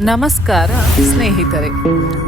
ನಮಸ್ಕಾರ, ಸ್ನೇಹಿತರೆ.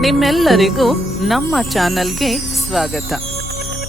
ನಿಮ್ಮೆಲ್ಲರಿಗೂ ನಮ್ಮ ಚಾನಲ್ಗೆ ಸ್ವಾಗತ.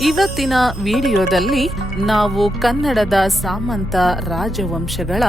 ಇವತ್ತಿನ ವಿಡಿಯೋದಲ್ಲಿ ನಾವು ಕನ್ನಡದ ಸಾಮಂತ ರಾಜವಂಶಗಳ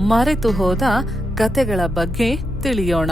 ಮರೆತು ಹೋದ ಕತೆಗಳ ಬಗ್ಗೆ ತಿಳಿಯೋಣ.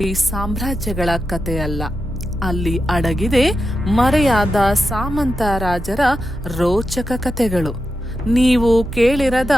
ಈ ಸಾಮ್ರಾಜ್ಯಗಳ ಕಥೆಯಲ್ಲ. ಅಲ್ಲಿ ಅಡಗಿದೆ ಮರೆಯಾದ ಸಾಮಂತ ರಾಜರ ರೋಚಕ ಕಥೆಗಳು. ನೀವು ಕೇಳಿರದ,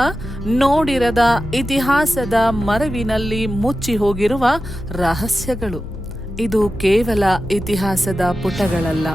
ನೋಡಿರದ ಇತಿಹಾಸದ ಮರವಿನಲ್ಲಿ ಮುಚ್ಚಿ ಹೋಗಿರುವ ರಹಸ್ಯಗಳು. ಇದು ಕೇವಲ ಇತಿಹಾಸದ ಪುಟಗಳಲ್ಲ.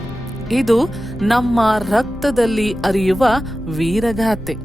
ಇದು ನಮ್ಮ ರಕ್ತದಲ್ಲಿ ಅರಿಯುವ ವೀರಗಾಥೆ.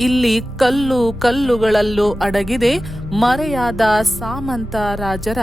ಇಲ್ಲಿ ಕಲ್ಲು ಕಲ್ಲುಗಳಲ್ಲೂ ಅಡಗಿದೆ ಮರೆಯಾದ ಸಾಮಂತ ರಾಜರ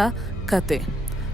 ಕತೆ.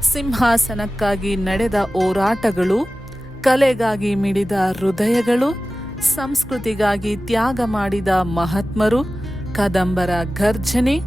ಸಿಂಹಾಸನಕ್ಕಾಗಿ ನಡೆದ ಹೋರಾಟಗಳು, ಕಲೆಗಾಗಿ ಮಿಡಿದ ಹೃದಯಗಳು ಸಂಸ್ಕೃತಿಗಾಗಿ ತ್ಯಾಗ ಮಾಡಿದ ಮಹಾತ್ಮರು, ಕದಂಬರ ಗರ್ಜನೆ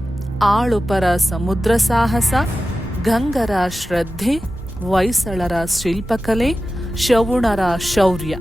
ಆಳುಪರ ಸಮುದ್ರ ಸಾಹಸ, ಗಂಗರ ಶ್ರದ್ಧೆ, ಹೊಯ್ಸಳರ ಶಿಲ್ಪಕಲೆ, ಶವುಣರ ಶೌರ್ಯ.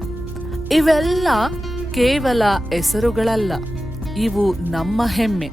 ಇವೆಲ್ಲ ಕೇವಲ ಹೆಸರುಗಳಲ್ಲ, ಇವು ನಮ್ಮ ಹೆಮ್ಮೆ.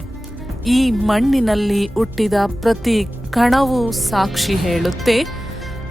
ಈ ಮಣ್ಣಿನಲ್ಲಿ ಹುಟ್ಟಿದ ಪ್ರತಿ ಕಣವು ಸಾಕ್ಷಿ ಹೇಳುತ್ತೆ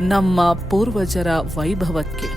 ನಮ್ಮ ಪೂರ್ವಜರ ವೈಭವಕ್ಕೆ.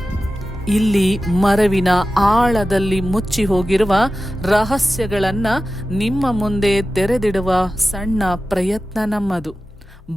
ಇಲ್ಲಿ ಮರವಿನ ಆಳದಲ್ಲಿ ಮುಚ್ಚಿ ಹೋಗಿರುವ ರಹಸ್ಯಗಳನ್ನ ನಿಮ್ಮ ಮುಂದೆ ತೆರೆದಿಡುವ ಸಣ್ಣ ಪ್ರಯತ್ನ ನಮ್ಮದು.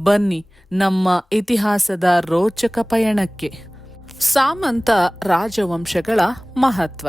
ಬನ್ನಿ ನಮ್ಮ ಇತಿಹಾಸದ ರೋಚಕ ಪಯಣಕ್ಕೆ. ಸಾಮಂತ ರಾಜವಂಶಗಳ ಮಹತ್ವ.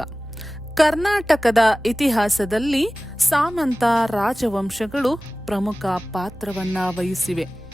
ಕರ್ನಾಟಕದ ಇತಿಹಾಸದಲ್ಲಿ ಸಾಮಂತ ರಾಜವಂಶಗಳು ಪ್ರಮುಖ ಪಾತ್ರವನ್ನ ವಹಿಸಿವೆ.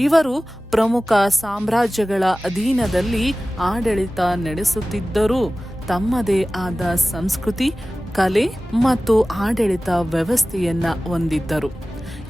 ಇವರು ಪ್ರಮುಖ ಸಾಮ್ರಾಜ್ಯಗಳ ಅಧೀನದಲ್ಲಿ ಆಡಳಿತ ನಡೆಸುತ್ತಿದ್ದರೂ. ತಮ್ಮದೇ ಆದ ಸಂಸ್ಕೃತಿ, ಕಲೆ ಮತ್ತು ಆಡಳಿತ ವ್ಯವಸ್ಥೆಯನ್ನ ಹೊಂದಿದ್ದರು.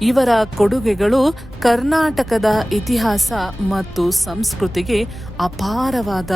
ಇವರ ಕೊಡುಗೆಗಳು ಕರ್ನಾಟಕದ ಇತಿಹಾಸ ಮತ್ತು ಸಂಸ್ಕೃತಿಗೆ ಅಪಾರವಾದ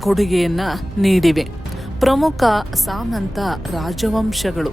ಕೊಡುಗೆಯನ್ನ ನೀಡಿವೆ. ಪ್ರಮುಖ ಸಾಮಂತ ರಾಜವಂಶಗಳು,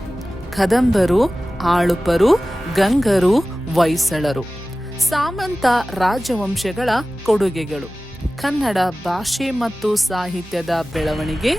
ಕದಂಬರು, ಆಳುಪರು, ಗಂಗರು, ಹೊಯ್ಸಳರು. ಸಾಮಂತ ರಾಜವಂಶಗಳ ಕೊಡುಗೆಗಳು. ಕನ್ನಡ ಭಾಷೆ ಮತ್ತು ಸಾಹಿತ್ಯದ ಬೆಳವಣಿಗೆ,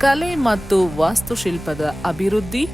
ಕಲೆ ಮತ್ತು ವಾಸ್ತುಶಿಲ್ಪದ ಅಭಿವೃದ್ಧಿ,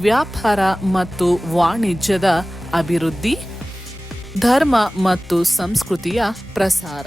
ವ್ಯಾಪಾರ ಮತ್ತು ವಾಣಿಜ್ಯದ ಅಭಿವೃದ್ಧಿ, ಧರ್ಮ ಮತ್ತು ಸಂಸ್ಕೃತಿಯ ಪ್ರಸಾರ.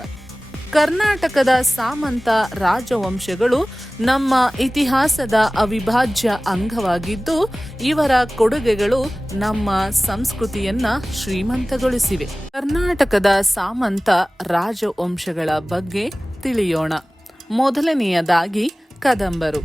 ಕರ್ನಾಟಕದ ಸಾಮಂತ ರಾಜವಂಶಗಳು ನಮ್ಮ ಇತಿಹಾಸದ ಅವಿಭಾಜ್ಯ ಅಂಗವಾಗಿದ್ದು, ಇವರ ಕೊಡುಗೆಗಳು ನಮ್ಮ ಸಂಸ್ಕೃತಿಯನ್ನ ಶ್ರೀಮಂತಗೊಳಿಸಿವೆ. ಕರ್ನಾಟಕದ ಸಾಮಂತ ರಾಜವಂಶಗಳ ಬಗ್ಗೆ ತಿಳಿಯೋಣ. ಮೊದಲನೆಯದಾಗಿ ಕದಂಬರು.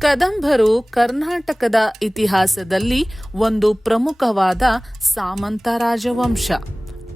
ಕದಂಬರು ಕರ್ನಾಟಕದ ಇತಿಹಾಸದಲ್ಲಿ ಒಂದು ಪ್ರಮುಖವಾದ ಸಾಮಂತ ರಾಜವಂಶ.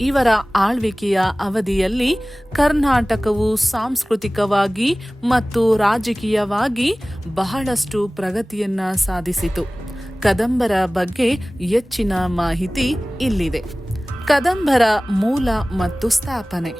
ಇವರ ಆಳ್ವಿಕೆಯ ಅವಧಿಯಲ್ಲಿ ಕರ್ನಾಟಕವು ಸಾಂಸ್ಕೃತಿಕವಾಗಿ ಮತ್ತು ರಾಜಕೀಯವಾಗಿ ಬಹಳಷ್ಟು ಪ್ರಗತಿಯನ್ನ ಸಾಧಿಸಿತು. ಕದಂಬರ ಬಗ್ಗೆ ಹೆಚ್ಚಿನ ಮಾಹಿತಿ ಇಲ್ಲಿದೆ. ಕದಂಬರ ಮೂಲ ಮತ್ತು ಸ್ಥಾಪನೆ.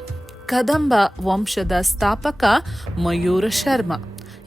ಕದಂಬ ವಂಶದ ಸ್ಥಾಪಕ ಮಯೂರ ಶರ್ಮ.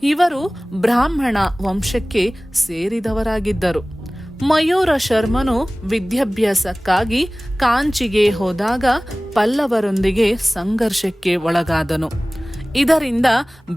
ಇವರು ಬ್ರಾಹ್ಮಣ ವಂಶಕ್ಕೆ ಸೇರಿದವರಾಗಿದ್ದರು. ಮಯೂರ ಶರ್ಮನು ವಿದ್ಯಾಭ್ಯಾಸಕ್ಕಾಗಿ ಕಾಂಚಿಗೆ ಹೋದಾಗ ಪಲ್ಲವರೊಂದಿಗೆ ಸಂಘರ್ಷಕ್ಕೆ ಒಳಗಾದನು. ಇದರಿಂದ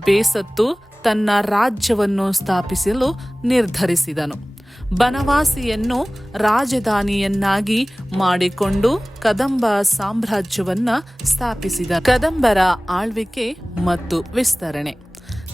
ಬೇಸತ್ತು ತನ್ನ ರಾಜ್ಯವನ್ನು ಸ್ಥಾಪಿಸಲು ನಿರ್ಧರಿಸಿದನು. ಬನವಾಸಿಯನ್ನು ರಾಜಧಾನಿಯನ್ನಾಗಿ ಮಾಡಿಕೊಂಡು ಕದಂಬ ಸಾಮ್ರಾಜ್ಯವನ್ನ ಸ್ಥಾಪಿಸಿದ ಕದಂಬರ ಆಳ್ವಿಕೆ ಮತ್ತು ವಿಸ್ತರಣೆ.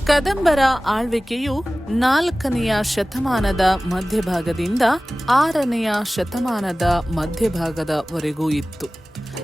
ಕದಂಬರ ಆಳ್ವಿಕೆಯು ನಾಲ್ಕನೆಯ ಶತಮಾನದ ಮಧ್ಯಭಾಗದಿಂದ ಆರನೆಯ ಶತಮಾನದ ಮಧ್ಯಭಾಗದವರೆಗೂ ಇತ್ತು.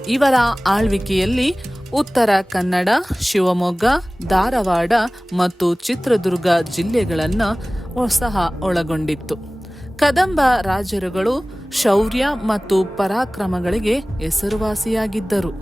ಇವರ ಆಳ್ವಿಕೆಯಲ್ಲಿ ಉತ್ತರ ಕನ್ನಡ, ಶಿವಮೊಗ್ಗ, ಧಾರವಾಡ ಮತ್ತು ಚಿತ್ರದುರ್ಗ ಜಿಲ್ಲೆಗಳನ್ನು ಸಹ ಒಳಗೊಂಡಿತ್ತು. ಕದಂಬ ರಾಜರುಗಳು ಶೌರ್ಯ ಮತ್ತು ಪರಾಕ್ರಮಗಳಿಗೆ ಹೆಸರುವಾಸಿಯಾಗಿದ್ದರು.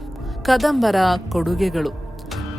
ಕದಂಬರ ಕೊಡುಗೆಗಳು.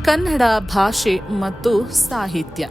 ಕನ್ನಡ ಭಾಷೆ ಮತ್ತು ಸಾಹಿತ್ಯ.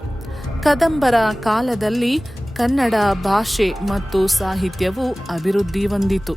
ಕದಂಬರ ಕಾಲದಲ್ಲಿ ಕನ್ನಡ ಭಾಷೆ ಮತ್ತು ಸಾಹಿತ್ಯವು ಅಭಿವೃದ್ಧಿ ಹೊಂದಿತು.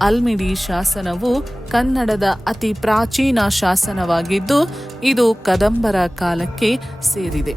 ಅಲ್ಮಿಡಿ ಶಾಸನವು ಕನ್ನಡದ ಅತಿ ಪ್ರಾಚೀನ ಶಾಸನವಾಗಿದ್ದು, ಇದು ಕದಂಬರ ಕಾಲಕ್ಕೆ ಸೇರಿದೆ.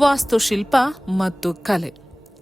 ವಾಸ್ತುಶಿಲ್ಪ ಮತ್ತು ಕಲೆ.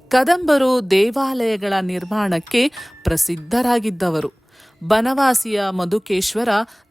ಕದಂಬರು ದೇವಾಲಯಗಳ ನಿರ್ಮಾಣಕ್ಕೆ ಪ್ರಸಿದ್ಧರಾಗಿದ್ದವರು. ಬನವಾಸಿಯ ಮಧುಕೇಶ್ವರ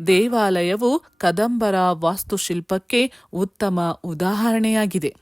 ದೇವಾಲಯವು ಕದಂಬರ ವಾಸ್ತುಶಿಲ್ಪಕ್ಕೆ ಉತ್ತಮ ಉದಾಹರಣೆಯಾಗಿದೆ.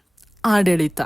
ಆಡಳಿತ.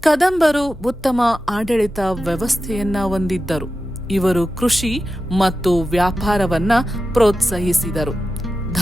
ಕದಂಬರು ಉತ್ತಮ ಆಡಳಿತ ವ್ಯವಸ್ಥೆಯನ್ನ ಹೊಂದಿದ್ದರು. ಇವರು ಕೃಷಿ ಮತ್ತು ವ್ಯಾಪಾರವನ್ನ ಪ್ರೋತ್ಸಾಹಿಸಿದರು.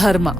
ಧರ್ಮ.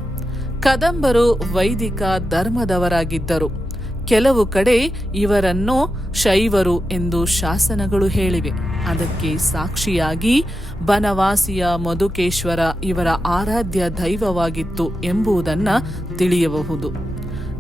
ಕದಂಬರು ವೈದಿಕ ಧರ್ಮದವರಾಗಿದ್ದರು. ಕೆಲವು ಕಡೆ ಇವರನ್ನು ಶೈವರು ಎಂದು ಶಾಸನಗಳು ಹೇಳಿವೆ. ಅದಕ್ಕೆ ಸಾಕ್ಷಿಯಾಗಿ ಬನವಾಸಿಯ ಮಧುಕೇಶ್ವರ ಇವರ ಆರಾಧ್ಯ ದೈವವಾಗಿತ್ತು ಎಂಬುದನ್ನು ತಿಳಿಯಬಹುದು.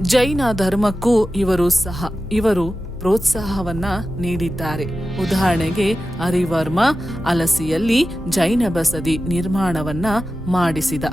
ಜೈನ ಧರ್ಮಕ್ಕೂ ಇವರು ಸಹ, ಇವರು ಪ್ರೋತ್ಸಾಹವನ್ನ ನೀಡಿದ್ದಾರೆ. ಉದಾಹರಣೆಗೆ, ಹರಿವರ್ಮ ಅಲಸಿಯಲ್ಲಿ ಜೈನ ಬಸದಿ ನಿರ್ಮಾಣವನ್ನ ಮಾಡಿಸಿದ.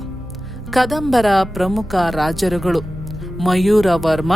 ಕದಂಬರ ಪ್ರಮುಖ ರಾಜರುಗಳು ಮಯೂರವರ್ಮ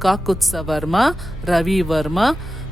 ಕಾಕುತ್ಸವರ್ಮ ರವಿವರ್ಮ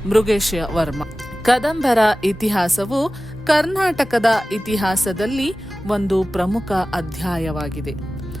ಮೃಗೇಶವರ್ಮ ಕದಂಬರ ಇತಿಹಾಸವು ಕರ್ನಾಟಕದ ಇತಿಹಾಸದಲ್ಲಿ ಒಂದು ಪ್ರಮುಖ ಅಧ್ಯಾಯವಾಗಿದೆ.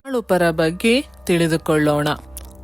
ಆಳುಪರ ಬಗ್ಗೆ ತಿಳಿದುಕೊಳ್ಳೋಣ.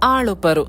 ಆಳುಪರು.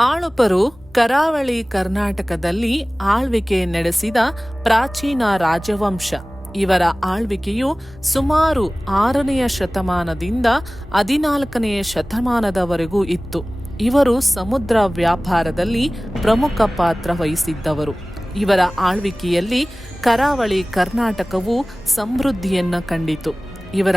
ಆಳುಪರು ಕರಾವಳಿ ಕರ್ನಾಟಕದಲ್ಲಿ ಆಳ್ವಿಕೆ ನಡೆಸಿದ ಪ್ರಾಚೀನ ರಾಜವಂಶ. ಇವರ ಆಳ್ವಿಕೆಯು ಸುಮಾರು ಆರನೆಯ ಶತಮಾನದಿಂದ ಹದಿನಾಲ್ಕನೆಯ ಶತಮಾನದವರೆಗೂ ಇತ್ತು. ಇವರು ಸಮುದ್ರ ವ್ಯಾಪಾರದಲ್ಲಿ ಪ್ರಮುಖ ಪಾತ್ರ ವಹಿಸಿದ್ದವರು. ಇವರ ಆಳ್ವಿಕೆಯಲ್ಲಿ ಕರಾವಳಿ ಕರ್ನಾಟಕವು ಸಮೃದ್ಧಿಯನ್ನು ಕಂಡಿತು. ಇವರ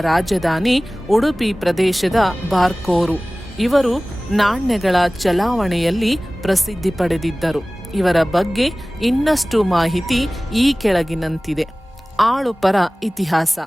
ರಾಜಧಾನಿ ಉಡುಪಿ ಪ್ರದೇಶದ ಬಾರ್ಕೋರು. ಇವರು ನಾಣ್ಯಗಳ ಚಲಾವಣೆಯಲ್ಲಿ ಪ್ರಸಿದ್ಧಿ ಪಡೆದಿದ್ದರು. ಇವರ ಬಗ್ಗೆ ಇನ್ನಷ್ಟು ಮಾಹಿತಿ ಈ ಕೆಳಗಿನಂತಿದೆ. ಆಳುಪರ ಇತಿಹಾಸ.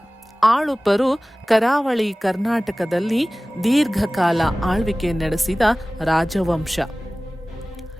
ಆಳುಪರು ಕರಾವಳಿ ಕರ್ನಾಟಕದಲ್ಲಿ ದೀರ್ಘಕಾಲ ಆಳ್ವಿಕೆ ನಡೆಸಿದ ರಾಜವಂಶ.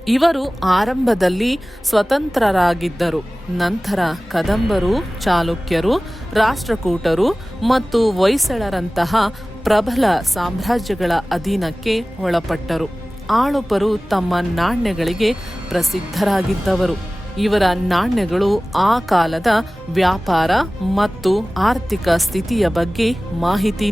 ಇವರು ಆರಂಭದಲ್ಲಿ ಸ್ವತಂತ್ರರಾಗಿದ್ದರು. ನಂತರ ಕದಂಬರು, ಚಾಲುಕ್ಯರು, ರಾಷ್ಟ್ರಕೂಟರು ಮತ್ತು ಹೊಯ್ಸಳರಂತಹ ಪ್ರಬಲ ಸಾಮ್ರಾಜ್ಯಗಳ ಅಧೀನಕ್ಕೆ ಒಳಪಟ್ಟರು. ಆಳುಪರು ತಮ್ಮ ನಾಣ್ಯಗಳಿಗೆ ಪ್ರಸಿದ್ಧರಾಗಿದ್ದವರು. ಇವರ ನಾಣ್ಯಗಳು ಆ ಕಾಲದ ವ್ಯಾಪಾರ ಮತ್ತು ಆರ್ಥಿಕ ಸ್ಥಿತಿಯ ಬಗ್ಗೆ ಮಾಹಿತಿ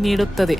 ನೀಡುತ್ತದೆ.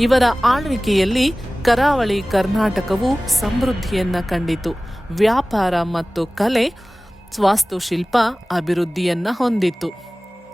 ಇವರ ಆಳ್ವಿಕೆಯಲ್ಲಿ ಕರಾವಳಿ ಕರ್ನಾಟಕವು ಸಮೃದ್ಧಿಯನ್ನ ಕಂಡಿತು. ವ್ಯಾಪಾರ ಮತ್ತು ಕಲೆ, ವಾಸ್ತುಶಿಲ್ಪ ಅಭಿವೃದ್ಧಿಯನ್ನ ಹೊಂದಿತು.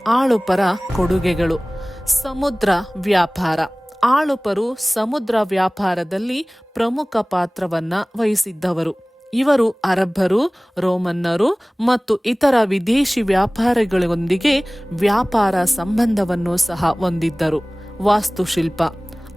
ಆಳುಪರ ಕೊಡುಗೆಗಳು. ಸಮುದ್ರ ವ್ಯಾಪಾರ. ಆಳುಪರು ಸಮುದ್ರ ವ್ಯಾಪಾರದಲ್ಲಿ ಪ್ರಮುಖ ಪಾತ್ರವನ್ನ ವಹಿಸಿದ್ದವರು. ಇವರು ಅರಬ್ಬರು, ರೋಮನ್ನರು ಮತ್ತು ಇತರ ವಿದೇಶಿ ವ್ಯಾಪಾರಿಗಳೊಂದಿಗೆ ವ್ಯಾಪಾರ ಸಂಬಂಧವನ್ನು ಸಹ ಹೊಂದಿದ್ದರು. ವಾಸ್ತುಶಿಲ್ಪ.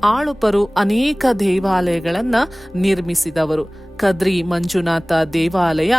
ಆಳುಪರು ಅನೇಕ ದೇವಾಲಯಗಳನ್ನು ನಿರ್ಮಿಸಿದವರು. ಕದ್ರಿ ಮಂಜುನಾಥ ದೇವಾಲಯ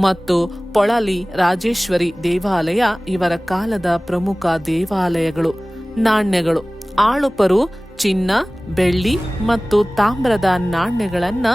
ಮತ್ತು ಪೊಳಲಿ ರಾಜೇಶ್ವರಿ ದೇವಾಲಯ ಇವರ ಕಾಲದ ಪ್ರಮುಖ ದೇವಾಲಯಗಳು. ನಾಣ್ಯಗಳು. ಆಳುಪರು ಚಿನ್ನ, ಬೆಳ್ಳಿ ಮತ್ತು ತಾಮ್ರದ ನಾಣ್ಯಗಳನ್ನ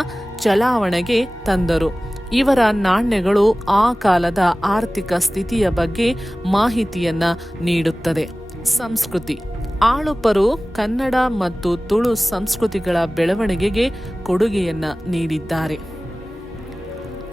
ಚಲಾವಣೆಗೆ ತಂದರು. ಇವರ ನಾಣ್ಯಗಳು ಆ ಕಾಲದ ಆರ್ಥಿಕ ಸ್ಥಿತಿಯ ಬಗ್ಗೆ ಮಾಹಿತಿಯನ್ನ ನೀಡುತ್ತದೆ. ಸಂಸ್ಕೃತಿ. ಆಳುಪರು ಕನ್ನಡ ಮತ್ತು ತುಳು ಸಂಸ್ಕೃತಿಗಳ ಬೆಳವಣಿಗೆಗೆ ಕೊಡುಗೆಯನ್ನ ನೀಡಿದ್ದಾರೆ.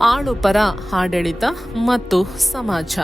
ಆಳುಪರ ಆಡಳಿತ ಮತ್ತು ಸಮಾಜ.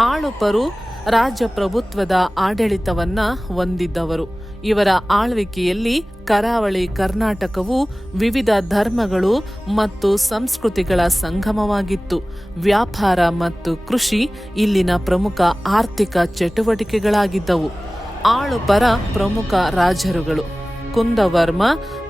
ಆಳುಪರು ರಾಜಪ್ರಭುತ್ವದ ಆಡಳಿತವನ್ನ ಹೊಂದಿದ್ದವರು. ಇವರ ಆಳ್ವಿಕೆಯಲ್ಲಿ ಕರಾವಳಿ ಕರ್ನಾಟಕವು ವಿವಿಧ ಧರ್ಮಗಳು ಮತ್ತು ಸಂಸ್ಕೃತಿಗಳ ಸಂಗಮವಾಗಿತ್ತು. ವ್ಯಾಪಾರ ಮತ್ತು ಕೃಷಿ ಇಲ್ಲಿನ ಪ್ರಮುಖ ಆರ್ಥಿಕ ಚಟುವಟಿಕೆಗಳಾಗಿದ್ದವು. ಆಳುಪರ ಪ್ರಮುಖ ರಾಜರುಗಳು. ಕುಂದವರ್ಮ,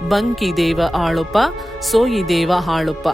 ಬಂಕಿದೇವ ಆಳುಪ, ಸೋಯಿದೇವ ಆಳುಪ.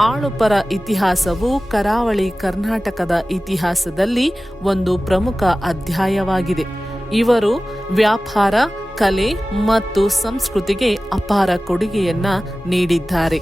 ಆಳುಪರ ಇತಿಹಾಸವು ಕರಾವಳಿ ಕರ್ನಾಟಕದ ಇತಿಹಾಸದಲ್ಲಿ ಒಂದು ಪ್ರಮುಖ ಅಧ್ಯಾಯವಾಗಿದೆ. ಇವರು ವ್ಯಾಪಾರ, ಕಲೆ ಮತ್ತು ಸಂಸ್ಕೃತಿಗೆ ಅಪಾರ ಕೊಡುಗೆಯನ್ನ ನೀಡಿದ್ದಾರೆ.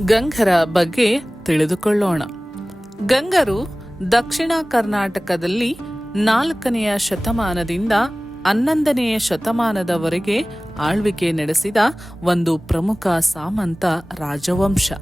ಗಂಗರ ಬಗ್ಗೆ ತಿಳಿದುಕೊಳ್ಳೋಣ. ಗಂಗರು ದಕ್ಷಿಣ ಕರ್ನಾಟಕದಲ್ಲಿ ನಾಲ್ಕನೆಯ ಶತಮಾನದಿಂದ ಹನ್ನೊಂದನೆಯ ಶತಮಾನದವರೆಗೆ ಆಳ್ವಿಕೆ ನಡೆಸಿದ ಒಂದು ಪ್ರಮುಖ ಸಾಮಂತ ರಾಜವಂಶ.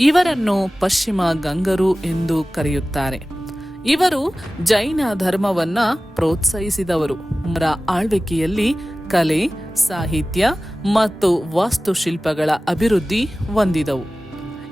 ಇವರನ್ನು ಪಶ್ಚಿಮ ಗಂಗರು ಎಂದು ಕರೆಯುತ್ತಾರೆ. ಇವರು ಜೈನ ಧರ್ಮವನ್ನ ಪ್ರೋತ್ಸಾಹಿಸಿದವರು. ಅವರ ಆಳ್ವಿಕೆಯಲ್ಲಿ ಕಲೆ, ಸಾಹಿತ್ಯ ಮತ್ತು ವಾಸ್ತುಶಿಲ್ಪಗಳ ಅಭಿವೃದ್ಧಿ ಹೊಂದಿದವು.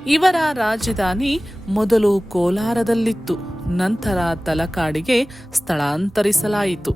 ಇವರ ರಾಜಧಾನಿ ಮೊದಲು ಕೋಲಾರದಲ್ಲಿತ್ತು. ನಂತರ ತಲಕಾಡಿಗೆ ಸ್ಥಳಾಂತರಿಸಲಾಯಿತು.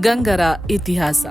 ಗಂಗರ ಇತಿಹಾಸ.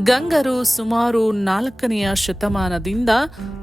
ಗಂಗರು ಸುಮಾರು ನಾಲ್ಕನೆಯ ಶತಮಾನದಿಂದ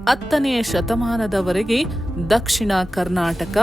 ಹತ್ತನೆಯ ಶತಮಾನದವರೆಗೆ ದಕ್ಷಿಣ ಕರ್ನಾಟಕ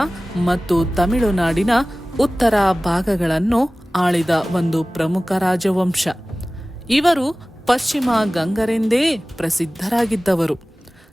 ಮತ್ತು ತಮಿಳುನಾಡಿನ ಉತ್ತರ ಭಾಗಗಳನ್ನು ಆಳಿದ ಒಂದು ಪ್ರಮುಖ ರಾಜವಂಶ. ಇವರು ಪಶ್ಚಿಮ ಗಂಗರೆಂದೇ ಪ್ರಸಿದ್ಧರಾಗಿದ್ದವರು.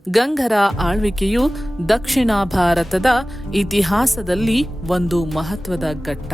ಗಂಗರ ಆಳ್ವಿಕೆಯು ದಕ್ಷಿಣ ಭಾರತದ ಇತಿಹಾಸದಲ್ಲಿ ಒಂದು ಮಹತ್ವದ ಘಟ್ಟ.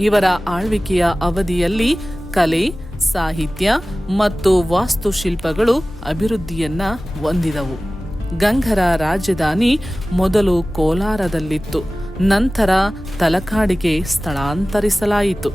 ಇವರ ಆಳ್ವಿಕೆಯ ಅವಧಿಯಲ್ಲಿ ಕಲೆ, ಸಾಹಿತ್ಯ ಮತ್ತು ವಾಸ್ತುಶಿಲ್ಪಗಳು ಅಭಿವೃದ್ಧಿಯನ್ನ ಹೊಂದಿದವು. ಗಂಗರ ರಾಜಧಾನಿ ಮೊದಲು ಕೋಲಾರದಲ್ಲಿತ್ತು. ನಂತರ ತಲಕಾಡಿಗೆ ಸ್ಥಳಾಂತರಿಸಲಾಯಿತು.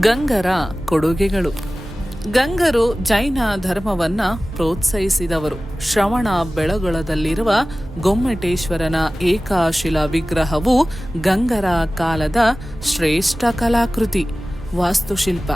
ಗಂಗರ ಕೊಡುಗೆಗಳು. ಗಂಗರು ಜೈನ ಧರ್ಮವನ್ನ ಪ್ರೋತ್ಸಾಹಿಸಿದವರು. ಶ್ರವಣ ಬೆಳಗೊಳದಲ್ಲಿರುವ ಗೊಮ್ಮಟೇಶ್ವರನ ಏಕಾಶಿಲಾ ವಿಗ್ರಹವು ಗಂಗರ ಕಾಲದ ಶ್ರೇಷ್ಠ ಕಲಾಕೃತಿ, ವಾಸ್ತುಶಿಲ್ಪ.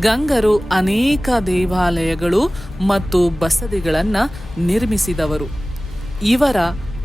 ಗಂಗರು ಅನೇಕ ದೇವಾಲಯಗಳು ಮತ್ತು ಬಸದಿಗಳನ್ನು ನಿರ್ಮಿಸಿದವರು. ಇವರ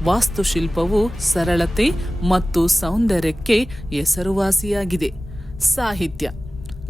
ವಾಸ್ತುಶಿಲ್ಪವು ಸರಳತೆ ಮತ್ತು ಸೌಂದರ್ಯಕ್ಕೆ ಹೆಸರುವಾಸಿಯಾಗಿದೆ. ಸಾಹಿತ್ಯ.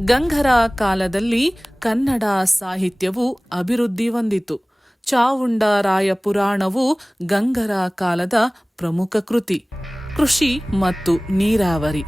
ಗಂಗರ ಕಾಲದಲ್ಲಿ ಕನ್ನಡ ಸಾಹಿತ್ಯವು ಅಭಿವೃದ್ಧಿ ಹೊಂದಿತು. ಚಾವುಂಡರಾಯ ಪುರಾಣವು ಗಂಗರ ಕಾಲದ ಪ್ರಮುಖ ಕೃತಿ. ಕೃಷಿ ಮತ್ತು ನೀರಾವರಿ.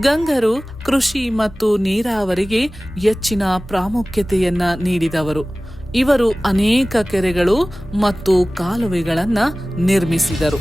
ಗಂಗರು ಕೃಷಿ ಮತ್ತು ನೀರಾವರಿಗೆ ಹೆಚ್ಚಿನ ಪ್ರಾಮುಖ್ಯತೆಯನ್ನ ನೀಡಿದವರು. ಇವರು ಅನೇಕ ಕೆರೆಗಳು ಮತ್ತು ಕಾಲುವೆಗಳನ್ನು ನಿರ್ಮಿಸಿದರು.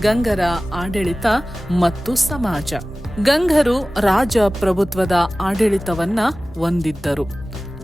ಗಂಗರ ಆಡಳಿತ ಮತ್ತು ಸಮಾಜ. ಗಂಗರು ರಾಜಪ್ರಭುತ್ವದ ಆಡಳಿತವನ್ನ ಹೊಂದಿದ್ದರು.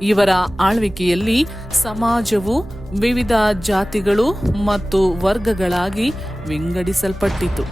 ಇವರ ಆಳ್ವಿಕೆಯಲ್ಲಿ ಸಮಾಜವು ವಿವಿಧ ಜಾತಿಗಳು ಮತ್ತು ವರ್ಗಗಳಾಗಿ ವಿಂಗಡಿಸಲ್ಪಟ್ಟಿತು.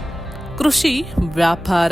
ಕೃಷಿ, ವ್ಯಾಪಾರ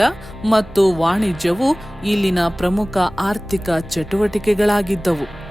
ಮತ್ತು ವಾಣಿಜ್ಯವು ಇಲ್ಲಿನ ಪ್ರಮುಖ ಆರ್ಥಿಕ ಚಟುವಟಿಕೆಗಳಾಗಿದ್ದವು.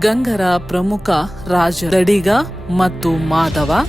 ಗಂಗರ ಪ್ರಮುಖ ರಾಜ ದಡಿಗ ಮತ್ತು ಮಾಧವ,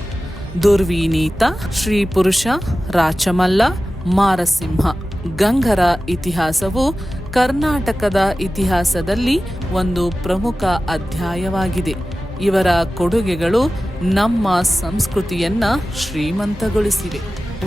ದುರ್ವಿನೀತ ಶ್ರೀ ಪುರುಷ ರಾಚಮಲ್ಲ, ಮಾರಸಿಂಹ. ಗಂಗರ ಇತಿಹಾಸವು ಕರ್ನಾಟಕದ ಇತಿಹಾಸದಲ್ಲಿ ಒಂದು ಪ್ರಮುಖ ಅಧ್ಯಾಯವಾಗಿದೆ. ಇವರ ಕೊಡುಗೆಗಳು ನಮ್ಮ ಸಂಸ್ಕೃತಿಯನ್ನ ಶ್ರೀಮಂತಗೊಳಿಸಿವೆ.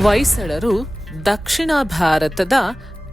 ಹೊಯ್ಸಳರು ದಕ್ಷಿಣ ಭಾರತದ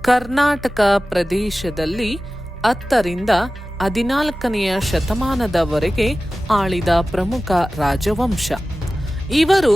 ಕರ್ನಾಟಕ ಪ್ರದೇಶದಲ್ಲಿ ಹತ್ತರಿಂದ ಹದಿನಾಲ್ಕನೆಯ ಶತಮಾನದವರೆಗೆ ಆಳಿದ ಪ್ರಮುಖ ರಾಜವಂಶ. ಇವರು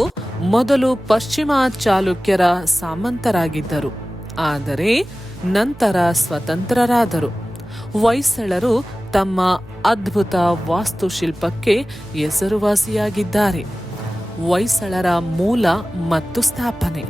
ಮೊದಲು ಪಶ್ಚಿಮ ಚಾಲುಕ್ಯರ ಸಾಮಂತರಾಗಿದ್ದರು, ಆದರೆ ನಂತರ ಸ್ವತಂತ್ರರಾದರು. ಹೊಯ್ಸಳರು ತಮ್ಮ ಅದ್ಭುತ ವಾಸ್ತುಶಿಲ್ಪಕ್ಕೆ ಹೆಸರುವಾಸಿಯಾಗಿದ್ದಾರೆ. ಹೊಯ್ಸಳರ ಮೂಲ ಮತ್ತು ಸ್ಥಾಪನೆ.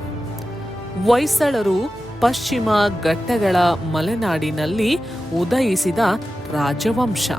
ಹೊಯ್ಸಳರು ಪಶ್ಚಿಮ ಘಟ್ಟಗಳ ಮಲೆನಾಡಿನಲ್ಲಿ ಉದಯಿಸಿದ ರಾಜವಂಶ.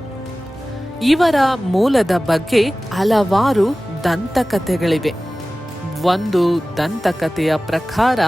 ಇವರ ಮೂಲದ ಬಗ್ಗೆ ಹಲವಾರು ದಂತಕಥೆಗಳಿವೆ. ಒಂದು ದಂತಕಥೆಯ ಪ್ರಕಾರ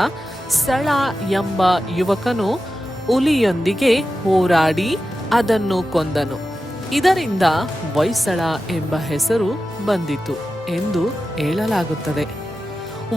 ಸಳ ಎಂಬ ಯುವಕನು ಹುಲಿಯೊಂದಿಗೆ ಹೋರಾಡಿ ಅದನ್ನು ಕೊಂದನು. ಇದರಿಂದ ಹೊಯ್ಸಳ ಎಂಬ ಹೆಸರು ಬಂದಿತು ಎಂದು ಹೇಳಲಾಗುತ್ತದೆ.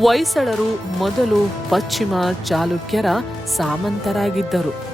ಹೊಯ್ಸಳರು ಮೊದಲು ಪಶ್ಚಿಮ ಚಾಲುಕ್ಯರ ಸಾಮಂತರಾಗಿದ್ದರು.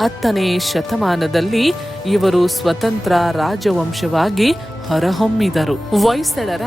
ಹತ್ತನೇ ಶತಮಾನದಲ್ಲಿ ಇವರು ಸ್ವತಂತ್ರ ರಾಜವಂಶವಾಗಿ ಹೊರಹೊಮ್ಮಿದರು. ಹೊಯ್ಸಳರ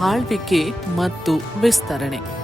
ಆಳ್ವಿಕೆ ಮತ್ತು ವಿಸ್ತರಣೆ.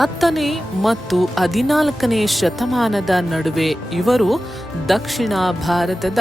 ಹತ್ತನೇ ಮತ್ತು ಹದಿನಾಲ್ಕನೇ ಶತಮಾನದ ನಡುವೆ ಇವರು ದಕ್ಷಿಣ ಭಾರತದ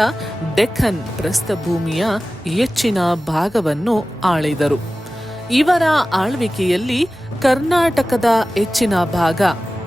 ಡೆಕ್ಕನ್ ಪ್ರಸ್ಥಭೂಮಿಯ ಹೆಚ್ಚಿನ ಭಾಗವನ್ನು ಆಳಿದರು. ಇವರ ಆಳ್ವಿಕೆಯಲ್ಲಿ ಕರ್ನಾಟಕದ ಹೆಚ್ಚಿನ ಭಾಗ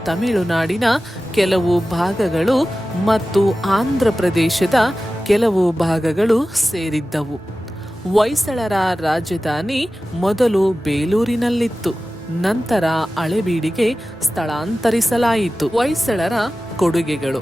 ತಮಿಳುನಾಡಿನ ಕೆಲವು ಭಾಗಗಳು ಮತ್ತು ಆಂಧ್ರ ಪ್ರದೇಶದ ಕೆಲವು ಭಾಗಗಳು ಸೇರಿದ್ದವು. ಹೊಯ್ಸಳರ ರಾಜಧಾನಿ ಮೊದಲು ಬೇಲೂರಿನಲ್ಲಿತ್ತು. ನಂತರ ಹಳೆಬೀಡಿಗೆ ಸ್ಥಳಾಂತರಿಸಲಾಯಿತು. ಹೊಯ್ಸಳರ ಕೊಡುಗೆಗಳು.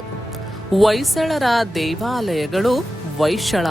ಹೊಯ್ಸಳರ ದೇವಾಲಯಗಳು ವೈಶಳ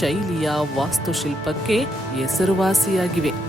ಶೈಲಿಯ ವಾಸ್ತುಶಿಲ್ಪಕ್ಕೆ ಹೆಸರುವಾಸಿಯಾಗಿವೆ.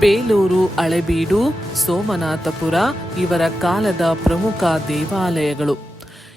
ಬೇಲೂರು, ಅಳೆಬೀಡು, ಸೋಮನಾಥಪುರ ಇವರ ಕಾಲದ ಪ್ರಮುಖ ದೇವಾಲಯಗಳು.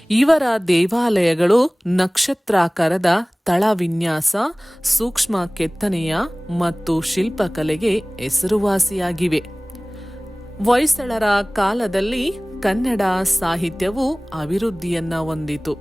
ಇವರ ದೇವಾಲಯಗಳು ನಕ್ಷತ್ರಾಕಾರದ ತಳವಿನ್ಯಾಸ ಸೂಕ್ಷ್ಮ ಕೆತ್ತನೆಯ ಮತ್ತು ಶಿಲ್ಪಕಲೆಗೆ ಹೆಸರುವಾಸಿಯಾಗಿವೆ. ಹೊಯ್ಸಳರ ಕಾಲದಲ್ಲಿ ಕನ್ನಡ ಸಾಹಿತ್ಯವು ಅಭಿವೃದ್ಧಿಯನ್ನ ಹೊಂದಿತು.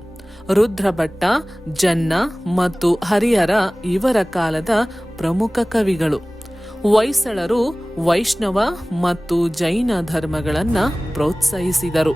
ರುದ್ರಭಟ್ಟ, ಜನ್ನ ಮತ್ತು ಹರಿಹರ ಇವರ ಕಾಲದ ಪ್ರಮುಖ ಕವಿಗಳು. ಹೊಯ್ಸಳರು ವೈಷ್ಣವ ಮತ್ತು ಜೈನ ಧರ್ಮಗಳನ್ನು ಪ್ರೋತ್ಸಾಹಿಸಿದರು.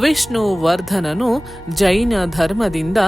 ವಿಷ್ಣು ವರ್ಧನನು ಜೈನ ಧರ್ಮದಿಂದ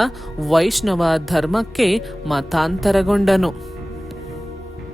ವೈಷ್ಣವ ಧರ್ಮಕ್ಕೆ ಮತಾಂತರಗೊಂಡನು.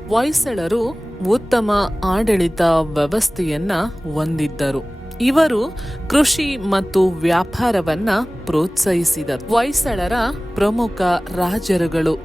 ಹೊಯ್ಸಳರು ಉತ್ತಮ ಆಡಳಿತ ವ್ಯವಸ್ಥೆಯನ್ನ ಹೊಂದಿದ್ದರು. ಇವರು ಕೃಷಿ ಮತ್ತು ವ್ಯಾಪಾರವನ್ನ ಪ್ರೋತ್ಸಾಹಿಸಿದರು. ಹೊಯ್ಸಳರ ಪ್ರಮುಖ ರಾಜರುಗಳು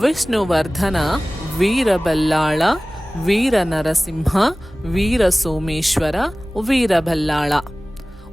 ವಿಷ್ಣುವರ್ಧನ, ವೀರಬಲ್ಲಾಳ ವೀರ ನರಸಿಂಹ ವೀರ ಸೋಮೇಶ್ವರ ವೀರಬಲ್ಲಾಳ.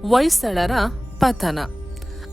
ಹೊಯ್ಸಳರ ಪತನ.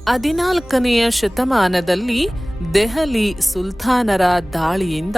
ಹದಿನಾಲ್ಕನೆಯ ಶತಮಾನದಲ್ಲಿ ದೆಹಲಿ ಸುಲ್ತಾನರ ದಾಳಿಯಿಂದ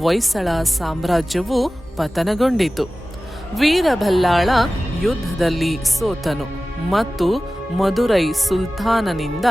ಹೊಯ್ಸಳ ಸಾಮ್ರಾಜ್ಯವು ಪತನಗೊಂಡಿತು. ವೀರಭಲ್ಲಾಳ ಯುದ್ಧದಲ್ಲಿ ಸೋತನು ಮತ್ತು ಮದುರೈ ಸುಲ್ತಾನನಿಂದ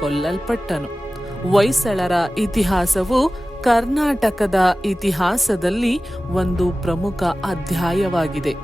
ಕೊಲ್ಲಲ್ಪಟ್ಟನು. ಹೊಯ್ಸಳರ ಇತಿಹಾಸವು ಕರ್ನಾಟಕದ ಇತಿಹಾಸದಲ್ಲಿ ಒಂದು ಪ್ರಮುಖ ಅಧ್ಯಾಯವಾಗಿದೆ.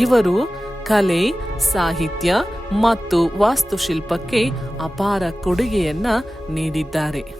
ಇವರು ಕಲೆ, ಸಾಹಿತ್ಯ ಮತ್ತು ವಾಸ್ತುಶಿಲ್ಪಕ್ಕೆ ಅಪಾರ ಕೊಡುಗೆಯನ್ನ ನೀಡಿದ್ದಾರೆ.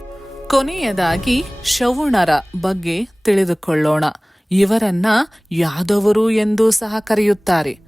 ಕೊನೆಯದಾಗಿ ಶವುಣರ ಬಗ್ಗೆ ತಿಳಿದುಕೊಳ್ಳೋಣ. ಇವರನ್ನ ಯಾದವರು ಎಂದು ಸಹ ಕರೆಯುತ್ತಾರೆ.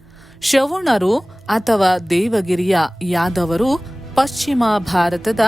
ಶವುಣರು ಅಥವಾ ದೇವಗಿರಿಯ ಯಾದವರು ಪಶ್ಚಿಮ ಭಾರತದ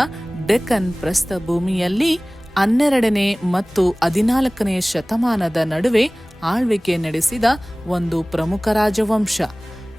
ಡೆಕ್ಕನ್ ಪ್ರಸ್ಥಭೂಮಿಯಲ್ಲಿ ಹನ್ನೆರಡನೇ ಮತ್ತು ಹದಿನಾಲ್ಕನೇ ಶತಮಾನದ ನಡುವೆ ಆಳ್ವಿಕೆ ನಡೆಸಿದ ಒಂದು ಪ್ರಮುಖ ರಾಜವಂಶ.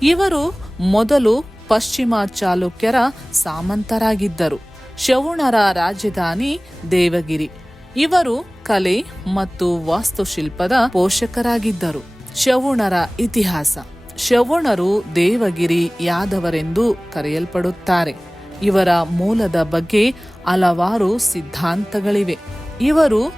ಇವರು ಮೊದಲು ಪಶ್ಚಿಮ ಚಾಲುಕ್ಯರ ಸಾಮಂತರಾಗಿದ್ದರು. ಶವುಣರ ರಾಜಧಾನಿ ದೇವಗಿರಿ. ಇವರು ಕಲೆ ಮತ್ತು ವಾಸ್ತುಶಿಲ್ಪದ ಪೋಷಕರಾಗಿದ್ದರು. ಶವುಣರ ಇತಿಹಾಸ. ಶವುಣರು ದೇವಗಿರಿ ಯಾದವರೆಂದು ಕರೆಯಲ್ಪಡುತ್ತಾರೆ. ಇವರ ಮೂಲದ ಬಗ್ಗೆ ಹಲವಾರು ಸಿದ್ಧಾಂತಗಳಿವೆ. ಇವರು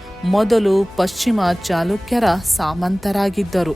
ಮೊದಲು ಪಶ್ಚಿಮ ಚಾಲುಕ್ಯರ ಸಾಮಂತರಾಗಿದ್ದರು.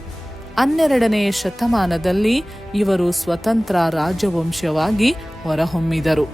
ಹನ್ನೆರಡನೇ ಶತಮಾನದಲ್ಲಿ ಇವರು ಸ್ವತಂತ್ರ ರಾಜವಂಶವಾಗಿ ಹೊರಹೊಮ್ಮಿದರು.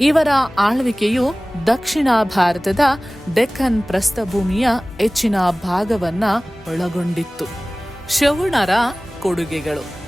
ಇವರ ಆಳ್ವಿಕೆಯು ದಕ್ಷಿಣ ಭಾರತದ ಡೆಕ್ಕನ್ ಪ್ರಸ್ಥಭೂಮಿಯ ಹೆಚ್ಚಿನ ಭಾಗವನ್ನ ಒಳಗೊಂಡಿತ್ತು. ಶವುಣರ ಕೊಡುಗೆಗಳು.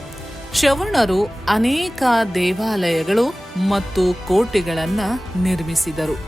ಶವಣರು ಅನೇಕ ದೇವಾಲಯಗಳು ಮತ್ತು ಕೋಟೆಗಳನ್ನು ನಿರ್ಮಿಸಿದರು.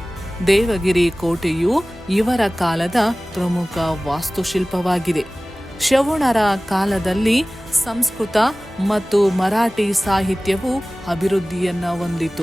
ದೇವಗಿರಿ ಕೋಟೆಯು ಇವರ ಕಾಲದ ಪ್ರಮುಖ ವಾಸ್ತುಶಿಲ್ಪವಾಗಿದೆ. ಶ್ರವಣರ ಕಾಲದಲ್ಲಿ ಸಂಸ್ಕೃತ ಮತ್ತು ಮರಾಠಿ ಸಾಹಿತ್ಯವು ಅಭಿವೃದ್ಧಿಯನ್ನು ಹೊಂದಿತು.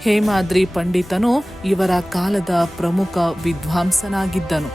ಹೇಮಾದ್ರಿ ಪಂಡಿತನು ಇವರ ಕಾಲದ ಪ್ರಮುಖ ವಿದ್ವಾಂಸನಾಗಿದ್ದನು.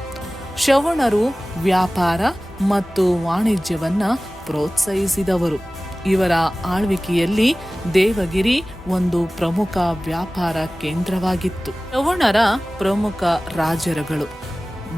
ಶವಣರು ವ್ಯಾಪಾರ ಮತ್ತು ವಾಣಿಜ್ಯವನ್ನ ಪ್ರೋತ್ಸಾಹಿಸಿದವರು. ಇವರ ಆಳ್ವಿಕೆಯಲ್ಲಿ ದೇವಗಿರಿ ಒಂದು ಪ್ರಮುಖ ವ್ಯಾಪಾರ ಕೇಂದ್ರವಾಗಿತ್ತು. ಶವಣರ ಪ್ರಮುಖ ರಾಜರುಗಳು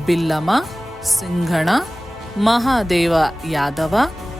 ಬಿಲ್ಲಮ ಸಿಂಘಣ ಮಹಾದೇವ ಯಾದವ,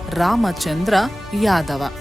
ರಾಮಚಂದ್ರ ಯಾದವ.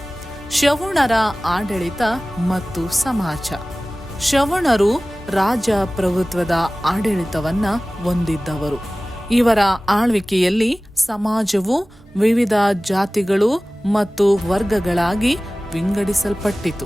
ಶವಣರ ಆಡಳಿತ ಮತ್ತು ಸಮಾಜ. ಶವಣರು ರಾಜ ಪ್ರಭುತ್ವದ ಆಡಳಿತವನ್ನ ಹೊಂದಿದ್ದವರು. ಇವರ ಆಳ್ವಿಕೆಯಲ್ಲಿ ಸಮಾಜವು ವಿವಿಧ ಜಾತಿಗಳು ಮತ್ತು ವರ್ಗಗಳಾಗಿ ವಿಂಗಡಿಸಲ್ಪಟ್ಟಿತು.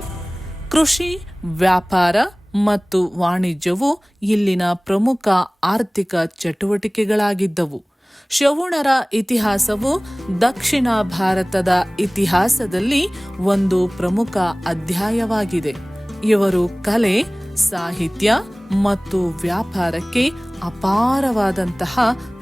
ಕೃಷಿ, ವ್ಯಾಪಾರ ಮತ್ತು ವಾಣಿಜ್ಯವು ಇಲ್ಲಿನ ಪ್ರಮುಖ ಆರ್ಥಿಕ ಚಟುವಟಿಕೆಗಳಾಗಿದ್ದವು. ಶವುಣರ ಇತಿಹಾಸವು ದಕ್ಷಿಣ ಭಾರತದ ಇತಿಹಾಸದಲ್ಲಿ ಒಂದು ಪ್ರಮುಖ ಅಧ್ಯಾಯವಾಗಿದೆ. ಇವರು ಕಲೆ, ಸಾಹಿತ್ಯ ಮತ್ತು ವ್ಯಾಪಾರಕ್ಕೆ ಅಪಾರವಾದಂತಹ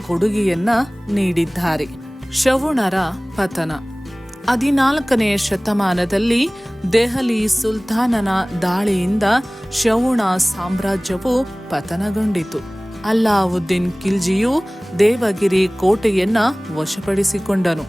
ಕೊಡುಗೆಯನ್ನ ನೀಡಿದ್ದಾರೆ. ಶವುಣರ ಪತನ. ಹದಿನಾಲ್ಕನೇ ಶತಮಾನದಲ್ಲಿ ದೆಹಲಿ ಸುಲ್ತಾನನ ದಾಳಿಯಿಂದ ಶವುಣ ಸಾಮ್ರಾಜ್ಯವು ಪತನಗೊಂಡಿತು. ಅಲ್ಲಾವುದ್ದೀನ್ ಖಿಲ್ಜಿಯು ದೇವಗಿರಿ ಕೋಟೆಯನ್ನ ವಶಪಡಿಸಿಕೊಂಡನು.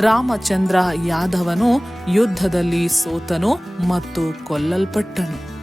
ರಾಮಚಂದ್ರ ಯಾದವನು ಯುದ್ಧದಲ್ಲಿ ಸೋತನು ಮತ್ತು ಕೊಲ್ಲಲ್ಪಟ್ಟನು.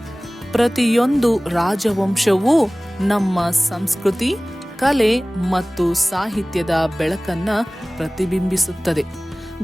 ಪ್ರತಿಯೊಂದು ರಾಜವಂಶವೂ ನಮ್ಮ ಸಂಸ್ಕೃತಿ, ಕಲೆ ಮತ್ತು ಸಾಹಿತ್ಯದ ಬೆಳಕನ್ನ ಪ್ರತಿಬಿಂಬಿಸುತ್ತದೆ.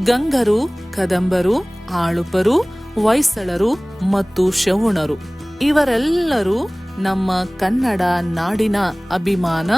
ಗಂಗರು, ಕದಂಬರು, ಆಳುಪರು, ಹೊಯ್ಸಳರು ಮತ್ತು ಶವುಣರು ಇವರೆಲ್ಲರೂ ನಮ್ಮ ಕನ್ನಡ ನಾಡಿನ ಅಭಿಮಾನ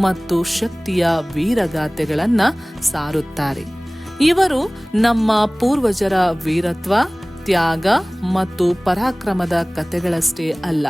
ಮತ್ತು ಶಕ್ತಿಯ ವೀರಗಾಥೆಗಳನ್ನ ಸಾರುತ್ತಾರೆ. ಇವರು ನಮ್ಮ ಪೂರ್ವಜರ ವೀರತ್ವ, ತ್ಯಾಗ ಮತ್ತು ಪರಾಕ್ರಮದ ಕಥೆಗಳಷ್ಟೇ ಅಲ್ಲ.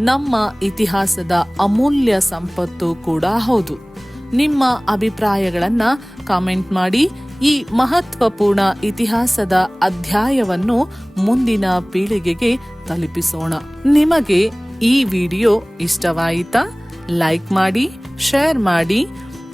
ನಮ್ಮ ಇತಿಹಾಸದ ಅಮೂಲ್ಯ ಸಂಪತ್ತು ಕೂಡ ಹೌದು. ನಿಮ್ಮ ಅಭಿಪ್ರಾಯಗಳನ್ನು ಕಾಮೆಂಟ್ ಮಾಡಿ ಈ ಮಹತ್ವಪೂರ್ಣ ಇತಿಹಾಸದ ಅಧ್ಯಾಯವನ್ನು ಮುಂದಿನ ಪೀಳಿಗೆಗೆ ತಲುಪಿಸೋಣ. ನಿಮಗೆ ಈ ವಿಡಿಯೋ ಇಷ್ಟವಾಯಿತಾ? ಲೈಕ್ ಮಾಡಿ, ಶೇರ್ ಮಾಡಿ,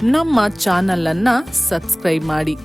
ನಮ್ಮ ಚಾನಲ್ ಅನ್ನ ಸಬ್ಸ್ಕ್ರೈಬ್ ಮಾಡಿ.